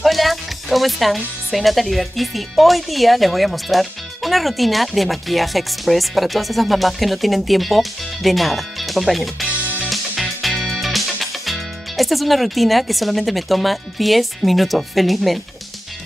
Hola, ¿cómo están? Soy Natalie Bertiz y hoy día les voy a mostrar una rutina de maquillaje express para todas esas mamás que no tienen tiempo de nada. Acompáñenme. Esta es una rutina que solamente me toma 10 minutos, felizmente.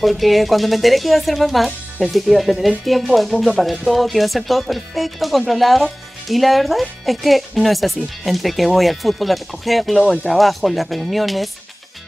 Porque cuando me enteré que iba a ser mamá, pensé que iba a tener el tiempo del mundo para todo, que iba a ser todo perfecto, controlado. Y la verdad es que no es así. Entre que voy al fútbol a recogerlo, el trabajo, las reuniones,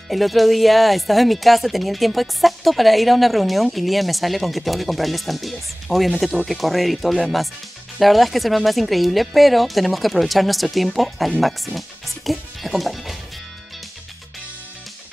el otro día estaba en mi casa, tenía el tiempo exacto para ir a una reunión y Lía me sale con que tengo que comprarle estampillas. Obviamente tuve que correr y todo lo demás. La verdad es que ser mamá es increíble, pero tenemos que aprovechar nuestro tiempo al máximo. Así que acompáñame.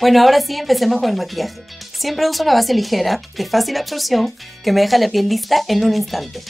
Bueno, ahora sí empecemos con el maquillaje. Siempre uso una base ligera, de fácil absorción, que me deja la piel lista en un instante.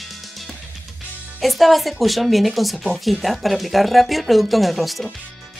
Esta base cushion viene con su esponjita para aplicar rápido el producto en el rostro.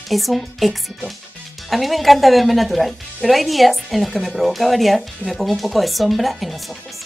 Es un éxito. A mí me encanta verme natural, pero hay días en los que me provoca variar y me pongo un poco de sombra en los ojos.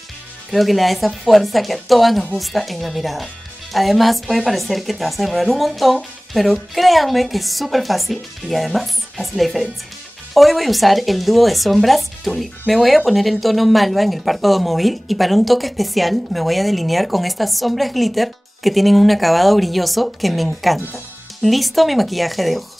Creo que le da esa fuerza que a todas nos gusta en la mirada. Además, puede parecer que te vas a demorar un montón, pero créanme que es súper fácil y además hace la diferencia. Hoy voy a usar el dúo de sombras Tulip. Me voy a poner el tono malva en el párpado móvil y para un toque especial me voy a delinear con estas sombras glitter que tienen un acabado brilloso que me encanta. Listo mi maquillaje de ojos.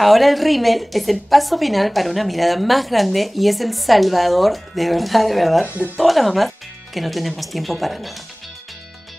Ahora el rímel es el paso final para una mirada más grande y es el salvador, de verdad, de verdad, de todas las mamás que no tenemos tiempo para nada.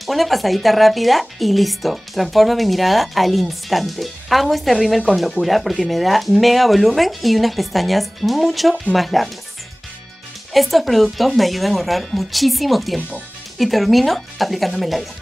Una pasadita rápida y listo. Transforma mi mirada al instante. Amo este rímel con locura porque me da mega volumen y unas pestañas mucho más largas. Estos productos me ayudan a ahorrar muchísimo tiempo. Y termino aplicándome el labial.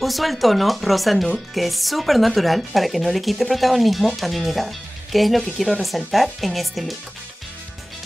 Uso el tono Rosa Nude, que es súper natural para que no le quite protagonismo a mi mirada que es lo que quiero resaltar en este look.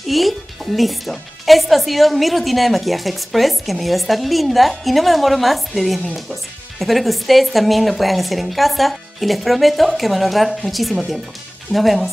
Y listo. Esto ha sido mi rutina de maquillaje express que me ayuda a estar linda y no me demoro más de 10 minutos. Espero que ustedes también lo puedan hacer en casa y les prometo que van a ahorrar muchísimo tiempo. Nos vemos.